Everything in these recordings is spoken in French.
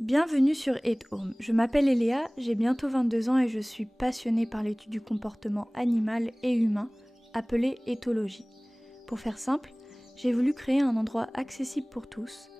Bienvenue sur It Home. Je m'appelle Eléa, j'ai bientôt 22 ans et je suis passionnée par l'étude du comportement animal et humain, appelée éthologie. Pour faire simple, j'ai voulu créer un endroit accessible pour tous,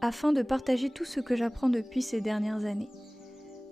afin de partager tout ce que j'apprends depuis ces dernières années.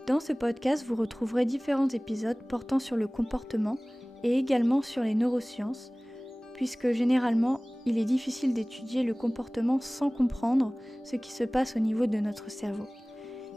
Dans ce podcast, vous retrouverez différents épisodes portant sur le comportement et également sur les neurosciences, puisque généralement, il est difficile d'étudier le comportement sans comprendre ce qui se passe au niveau de notre cerveau.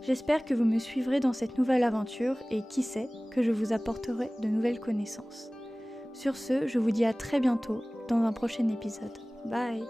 J'espère que vous me suivrez dans cette nouvelle aventure et qui sait que je vous apporterai de nouvelles connaissances. Sur ce, je vous dis à très bientôt dans un prochain épisode. Bye